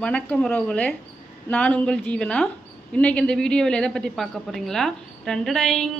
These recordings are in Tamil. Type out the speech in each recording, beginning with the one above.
வணக்கம் உறவுகளே. நான் உங்கள் ஜீவனா? இன்றைக்கி இந்த வீடியோவில் எதை பற்றி பார்க்க போகிறீங்களா டண்டடைங்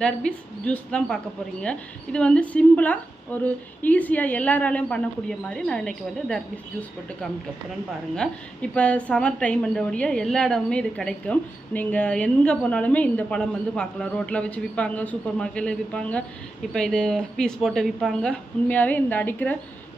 டர்பிஸ் ஜூஸ் தான் பார்க்க போகிறீங்க இது வந்து சிம்பிளாக ஒரு ஈஸியாக எல்லாராலையும் பண்ணக்கூடிய மாதிரி நான் இன்றைக்கி வந்து டர்பிஸ் ஜூஸ் போட்டு காமிக்க போகிறேன்னு பாருங்கள் இப்போ சம்மர் டைம்ன்றபடிய எல்லா இடமுமே இது கிடைக்கும். நீங்கள் எங்கே போனாலுமே இந்த பழம் வந்து பார்க்கலாம். ரோட்டில் வச்சு விற்பாங்க சூப்பர் மார்க்கெட்டில் விற்பாங்க. இப்போ இது பீஸ் போட்டு விற்பாங்க. உண்மையாகவே இந்த அடிக்கிற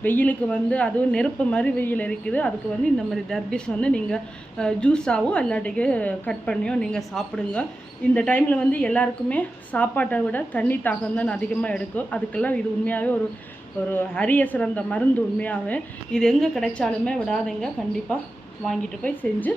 வெயிலுக்கு வந்து அதுவும் நெருப்பு மாதிரி வெயில் இருக்குது அதுக்கு வந்து இந்த மாதிரி தர்பீஸ் வந்து நீங்கள் ஜூஸாவோ இல்லாட்டிக்கு கட் பண்ணியோ நீங்கள் சாப்பிடுங்க. இந்த டைமில் வந்து எல்லாருக்குமே சாப்பாட்டை விட தண்ணி தாகம் தான் அதிகமாக எடுக்கும். அதுக்கெல்லாம் இது உண்மையாகவே ஒரு ஒரு அரிய சிறந்த மருந்து உண்மையாகவே இது எங்கே கிடைச்சாலுமே விடாதீங்க. கண்டிப்பாக வாங்கிட்டு போய் செஞ்சு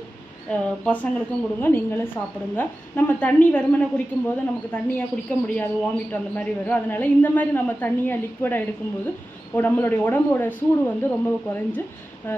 பசங்களுக்கும் கொடுங்க நீங்களும் சாப்பிடுங்க. நம்ம தண்ணி வெறுமனை குடிக்கும்போது நமக்கு தண்ணியாக குடிக்க முடியாது வாமிட் அந்த மாதிரி வரும். அதனால் இந்த மாதிரி நம்ம தண்ணியாக லிக்விடாக எடுக்கும்போது நம்மளுடைய உடம்போட சூடு வந்து ரொம்ப குறைஞ்சு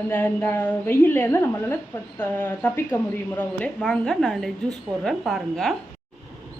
இந்த இந்த வெயில்லேருந்து நம்மளால் த- தப்பிக்க முடியும் உறவுகளே. வாங்க நான் ஜூஸ் போடுறேன் பாருங்கள்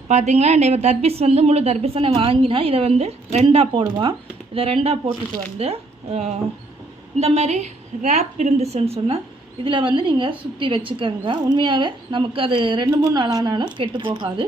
பார்த்தீங்களா இவன் தர்பீஸ் வந்து முழு தர்பீஸை வாங்கினா இதை வந்து ரெண்டாக போடுவான். இதை ரெண்டாக போட்டுட்டு வந்து இந்த மாதிரி ரேப் இருந்துச்சுன்னு சொன்னால் இதில் வந்து நீங்கள் சுற்றி வச்சுக்கோங்க. உண்மையாகவே நமக்கு அது ரெண்டு மூணு நாள் ஆனாலும் கெட்டு போகாது.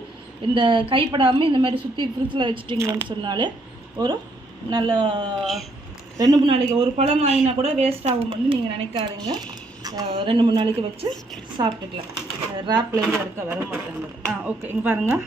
இந்த கைப்படாமல் இந்த மாதிரி சுற்றி ஃப்ரிட்ஜில் வச்சுட்டிங்கன்னு சொன்னாலே ஒரு நல்ல ரெண்டு மூணு நாளைக்கு ஒரு பழம் வாங்கினா கூட வேஸ்ட் ஆகும்னு நீங்கள் நினைக்காதீங்க. ரெண்டு மூணு நாளைக்கு வச்சு சாப்பிட்டுக்கலாம். ரேப்லேருந்து எடுக்க வர மாட்டேங்குது. ஆ ஓகே இங்கே பாருங்கள்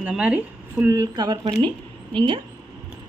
இந்த மாதிரி ஃபுல் கவர் பண்ணி நீங்கள்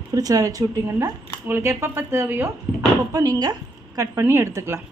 ஃப்ரிட்ஜில் வச்சு விட்டிங்கன்னா உங்களுக்கு எப்பப்போ தேவையோ அப்பப்போ நீங்கள் கட் பண்ணி எடுத்துக்கலாம்.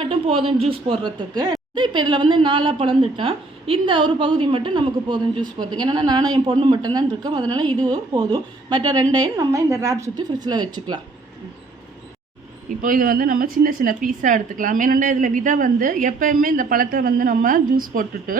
மட்டும் போதும் ஜூஸ் போடுறதுக்கு. இப்போ இதில் வந்து நாலாக பழந்துட்டேன் இந்த ஒரு பகுதி மட்டும் நமக்கு போதும் ஜூஸ் போடுறதுக்கு. ஏன்னா நானும் என் பொண்ணு மட்டும்தான் இருக்கோம். அதனால இதுவும் போதும். மற்ற ரெண்டையும் நம்ம இந்த ரேப் சுற்றி ஃப்ரிட்ஜில் வச்சுக்கலாம். இப்போ இது வந்து நம்ம சின்ன சின்ன பீஸாக எடுத்துக்கலாம். ஏன்னா இதில் விதை வந்து எப்பயுமே இந்த பழத்தை வந்து நம்ம ஜூஸ் போட்டுட்டு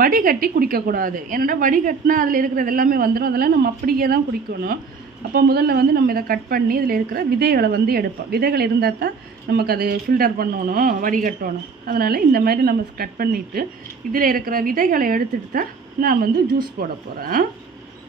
வடிகட்டி குடிக்கக்கூடாது. ஏன்னா வடிகட்டினா அதில் இருக்கிறது எல்லாமே வந்துடும் அதெல்லாம் நம்ம அப்படியே தான் குடிக்கணும். அப்போ முதல்ல வந்து நம்ம இதை கட் பண்ணி இதில் இருக்கிற விதைகளை வந்து எடுப்போம். விதைகள் இருந்தால் தான் நமக்கு அது ஃபில்டர் பண்ணணும் வடிகட்டணும். அதனால் இந்த மாதிரி நம்ம கட் பண்ணிவிட்டு இதில் இருக்கிற விதைகளை எடுத்துட்டு தான் நான் வந்து ஜூஸ் போட போகிறேன்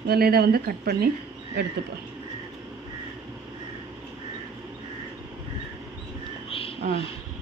முதல்ல இதை வந்து கட் பண்ணி எடுத்துப்போம். ஆ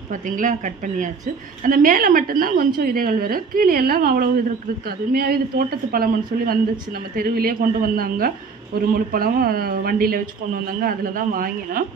பார்த்தீங்களா கட் பண்ணியாச்சு. அந்த மேலே மட்டும்தான் கொஞ்சம் விதைகள் வரும். கீழே எல்லாம் அவ்வளோ இது இருக்காது. உண்மையாகவே இது தோட்டத்து பழம்னு சொல்லி வந்துச்சு. நம்ம தெருவிலேயே கொண்டு வந்தாங்க. ஒரு முழு பழம் வண்டியில் வச்சு கொண்டு வந்தாங்க. அதில் தான் வாங்கினோம்.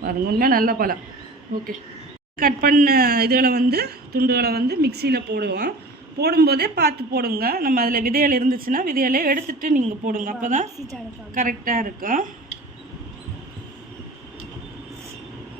பாருங்க உண்மையாக நல்ல பழம். ஓகே. கட் பண்ண இதுகளை வந்து துண்டுகளை வந்து மிக்சியில் போடுவோம். போடும்போதே பார்த்து போடுங்க. நம்ம அதில் விதைகள் இருந்துச்சுன்னா விதைகளை எடுத்துட்டு நீங்கள் போடுங்க. அப்போ தான் கரெக்டாக இருக்கும்.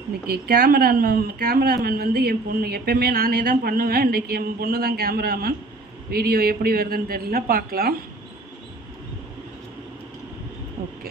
இன்னைக்கு கேமராமேன் கேமராமேன் வந்து என் பொண்ணு எப்பயுமே நானே தான் பண்ணுவேன். இன்றைக்கி என் பொண்ணு தான் கேமராமேன். வீடியோ எப்படி வருதுன்னு தெரியல. பார்க்கலாம். ஓகே.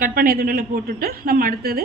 கட் பண்ணி துண்டில் போட்டுட்டு நம்ம அடுத்தது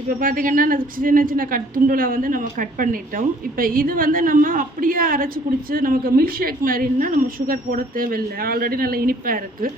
இப்போ பார்த்திங்கன்னா நான் சின்ன சின்ன கட் துண்டுல வந்து நம்ம கட் பண்ணிட்டோம். இப்போ இது வந்து நம்ம அப்படியே அரைச்சி குடிச்சு நமக்கு மில்க் ஷேக் மாதிரின்னா நம்ம சுகர் போட தேவையில்லை. ஆல்ரெடி நல்லா இனிப்பாக இருக்குது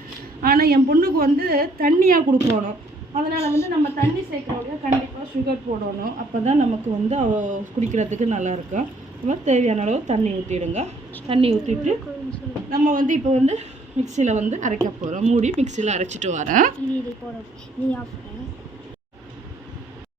ஆனால் என் பொண்ணுக்கு வந்து தண்ணியாக கொடுக்கணும். அதனால் வந்து நம்ம தண்ணி சேர்க்குறவங்க கண்டிப்பாக சுகர் போடணும். அப்போ தான் நமக்கு வந்து குடிக்கிறதுக்கு நல்லாயிருக்கும் நம்ம தேவையான அளவு தண்ணி ஊற்றிடுங்க தண்ணி ஊற்றிட்டு நம்ம வந்து இப்போ வந்து மிக்சியில் வந்து அரைக்க போகிறோம் மூடி மிக்சியில் அரைச்சிட்டு வரேன்.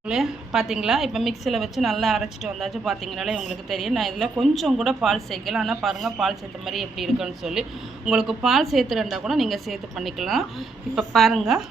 உங்களே பார்த்தீங்களா இப்போ மிக்சியில் வச்சு நல்லா அரைச்சிட்டு வந்தாச்சு. பார்த்தீங்கனாலே உங்களுக்கு தெரியும். நான் இதில் கொஞ்சம் கூட பால் சேர்க்கல. ஆனால் பாருங்கள் பால் சேர்த்த மாதிரி எப்படி இருக்குன்னு சொல்லி. உங்களுக்கு பால் சேர்த்துருந்தா கூட நீங்கள் சேர்த்து பண்ணிக்கலாம். இப்போ பாருங்கள்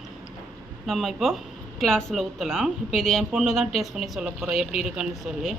நம்ம இப்போ கிளாஸில் ஊற்றலாம் இப்போ இது என் பொண்ணு தான் டேஸ்ட் பண்ணி சொல்ல போகிறோம் எப்படி இருக்குன்னு சொல்லி.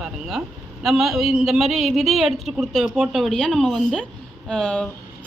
பாருங்கள் நம்ம இந்த மாதிரி விதையை எடுத்துகிட்டு கொடுத்த போட்டபடியாக நம்ம வந்து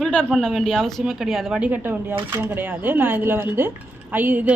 ஃபில்டர் பண்ண வேண்டிய அவசியமே கிடையாது வடிகட்ட வேண்டிய அவசியம் கிடையாது. நான் இதில் வந்து ஐ இது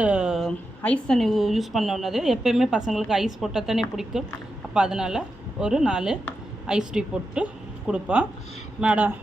ஐஸ் தண்ணி யூஸ் பண்ணோன்னது எப்போயுமே பசங்களுக்கு ஐஸ் போட்டால் தானே பிடிக்கும். அப்போ அதனால் ஒரு நாலு ஐஸ் டீ போட்டு கொடுப்போம். மேடம்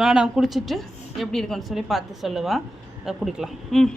மேடம் குடிச்சிட்டு எப்படி இருக்குன்னு சொல்லி பார்த்து சொல்லுவான் அதை குடிக்கலாம். ம்.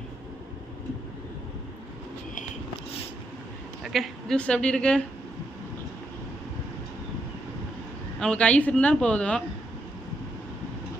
ஓகே ஜூஸ் எப்படி இருக்குது நம்மளுக்கு ஐஸ் இருந்தால் போதும்.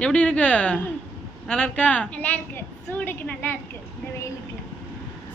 எப்படி இருக்கு? நல்லா இருக்கா நல்லா இருக்கு சூடுக்கு நல்லா இருக்கு இந்த வெயிலுக்கு.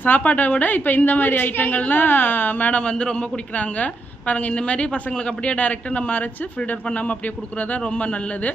சாப்பாட்டை விட இப்போ இந்த மாதிரி ஐட்டங்கள்லாம் மேடம் வந்து ரொம்ப குடிக்கிறாங்க. பாருங்கள் இந்த மாதிரி பசங்களுக்கு அப்படியே டைரெக்டாக நம்ம அரைச்சி ஃபில்டர் பண்ணாமல் அப்படியே கொடுக்குறது ரொம்ப நல்லது.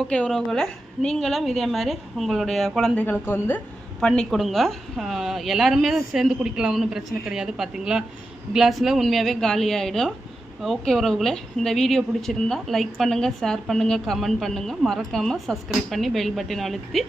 ஓகே உறவுகளை நீங்களும் இதே மாதிரி உங்களுடைய குழந்தைகளுக்கு வந்து பண்ணி கொடுங்க. எல்லாருமே சேர்ந்து குடிக்கலாம் ஒன்றும் பிரச்சனை கிடையாது பார்த்தீங்களா கிளாஸில் உண்மையாகவே காலி ஆகிடும் ஓகே உறவுகளே இந்த வீடியோ பிடிச்சிருந்தா லைக் பண்ணுங்கள் ஷேர் பண்ணுங்கள் கமெண்ட் பண்ணுங்கள் மறக்காமல் சப்ஸ்கிரைப் பண்ணி பெல் பட்டன் அழுத்தி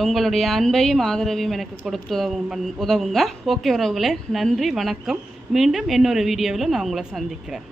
உங்களுடைய அன்பையும் ஆதரவையும் எனக்கு கொடுத்து உதவும் பண்- உதவுங்க. ஓகே உறவுகளே நன்றி வணக்கம். மீண்டும் இன்னொரு வீடியோவில் நான் உங்களை சந்திக்கிறேன்.